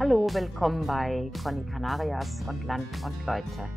Hallo, willkommen bei Conny Canarias und Land und Leute.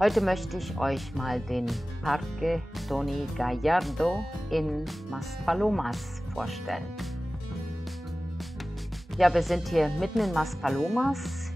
Heute möchte ich euch mal den Parque Tony Gallardo in Maspalomas vorstellen. Ja, wir sind hier mitten in Maspalomas.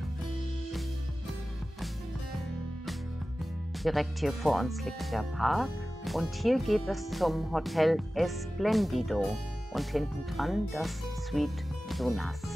Direkt hier vor uns liegt der Park und hier geht es zum Hotel Esplendido und hinten dran das Suite Dunas.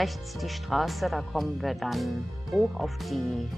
Rechts die Straße, da kommen wir dann hoch auf die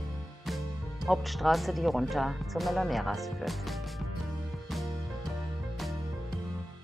Hauptstraße, die runter zur Melaneras führt.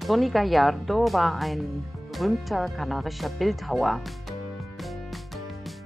Tony Gallardo war ein berühmter kanarischer Bildhauer.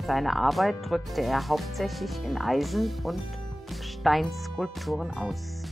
Seine Arbeit drückte er hauptsächlich in Eisen- und Steinskulpturen aus.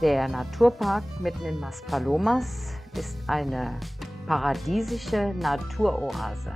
Der Naturpark mitten in Maspalomas ist eine paradiesische Naturoase.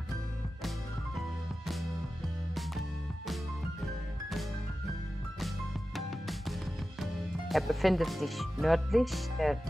Er befindet sich nördlich der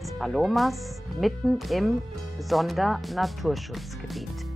Maspalomas mitten im Sondernaturschutzgebiet.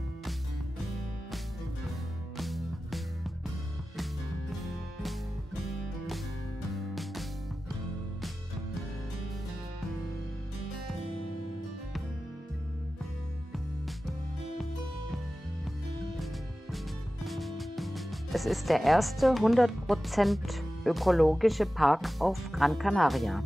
Es ist der erste 100% ökologische Park auf Gran Canaria.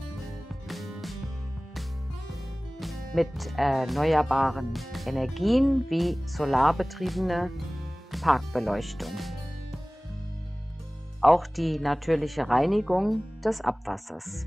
Mit erneuerbaren Energien wie solarbetriebene Parkbeleuchtung. Auch die natürliche Reinigung des Abwassers.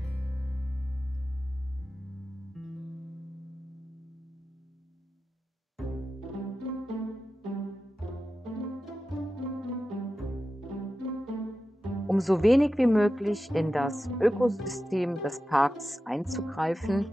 Um so wenig wie möglich in das Ökosystem des Parks einzugreifen,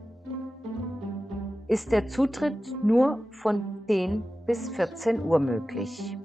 ist der Zutritt nur von 10 bis 14 Uhr möglich.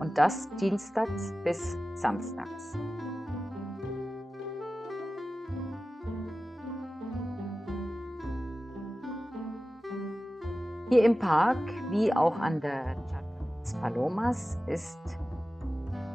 Und das dienstags bis samstags. Hier im Park, wie auch an der Palomas ist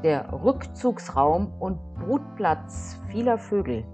der Rückzugsraum und Brutplatz vieler Vögel.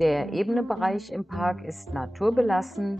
Der ebene Bereich im Park ist naturbelassen.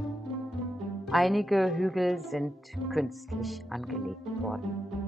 Einige Hügel sind künstlich angelegt worden.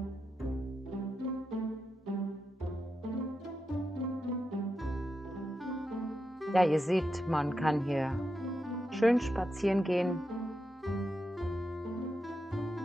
Ja, ihr seht, man kann hier schön spazieren gehen.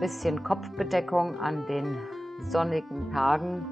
Bisschen Kopfbedeckung an den sonnigen Tagen.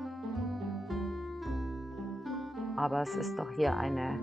Aber es ist doch hier eine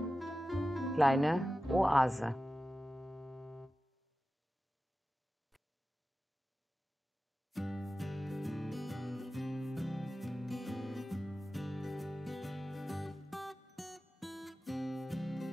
kleine Oase.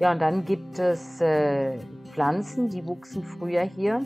Ja, und dann gibt es äh, Pflanzen, die wuchsen früher hier.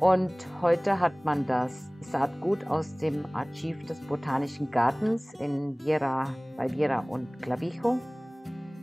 Und heute hat man das Saatgut aus dem Archiv des Botanischen Gartens in Viera, bei Viera und Clavijo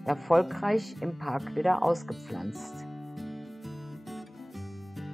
erfolgreich im Park wieder ausgepflanzt.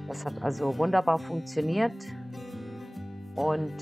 Das hat also wunderbar funktioniert und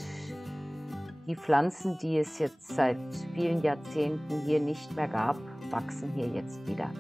die Pflanzen, die es jetzt seit vielen Jahrzehnten hier nicht mehr gab, wachsen hier jetzt wieder.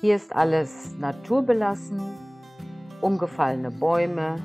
Hier ist alles naturbelassen, umgefallene Bäume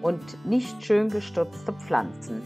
und nicht schön gestutzte Pflanzen.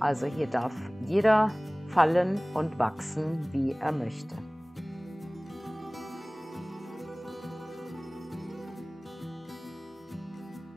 Also hier darf jeder fallen und wachsen, wie er möchte.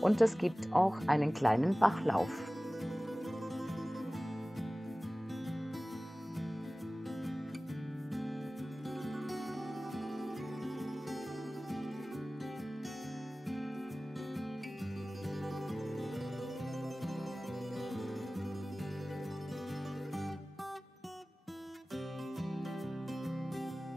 Und es gibt auch einen kleinen Bachlauf.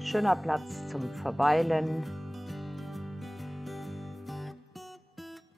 Schöner Platz zum Verweilen.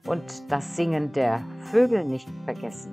Und das Singen der Vögel nicht vergessen.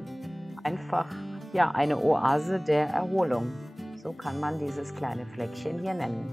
Einfach ja eine Oase der Erholung. So kann man dieses kleine Fleckchen hier nennen.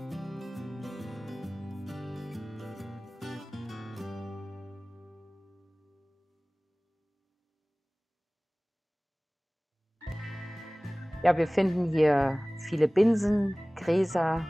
Ja, wir finden hier viele Binsen, Gräser,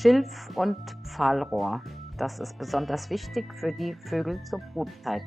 Schilf und Pfahlrohr. Das ist besonders wichtig für die Vögel zur Brutzeit.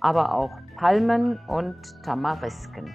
Aber auch Palmen und Tamarisken.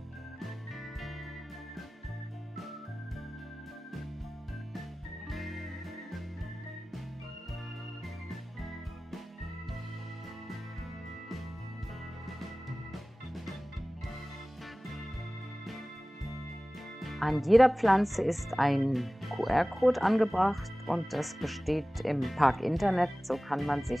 An jeder Pflanze ist ein QR-Code angebracht und das besteht im Park Internet. So kann man sich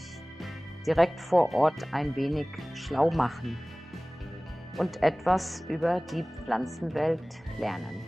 direkt vor Ort ein wenig schlau machen und etwas über die Pflanzenwelt lernen.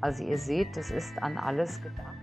Also ihr seht, es ist an alles gedacht.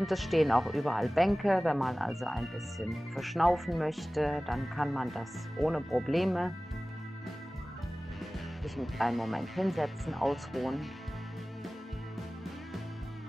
Und es stehen auch überall Bänke. Wenn man also ein bisschen verschnaufen möchte, dann kann man das ohne Probleme sich einen Moment hinsetzen, ausruhen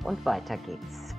und weiter geht's.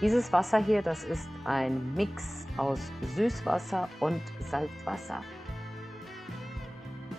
Dieses Wasser hier, das ist ein Mix aus Süßwasser und Salzwasser.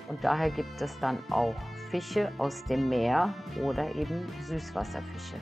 Und daher gibt es dann auch Fische aus dem Meer oder eben Süßwasserfische.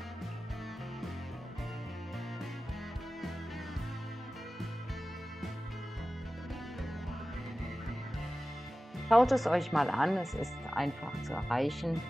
Schaut es euch mal an, es ist einfach zu erreichen.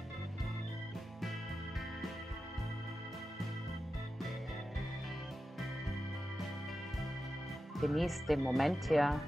Genießt den Moment hier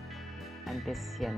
ein bisschen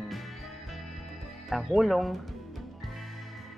Erholung,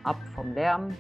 ab vom Lärm.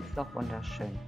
Ist doch wunderschön.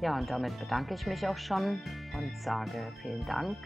Ja, und damit bedanke ich mich auch schon und sage vielen Dank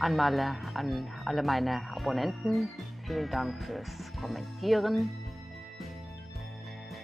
an alle, an alle meine Abonnenten. Vielen Dank fürs Kommentieren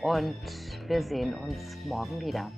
und wir sehen uns morgen wieder.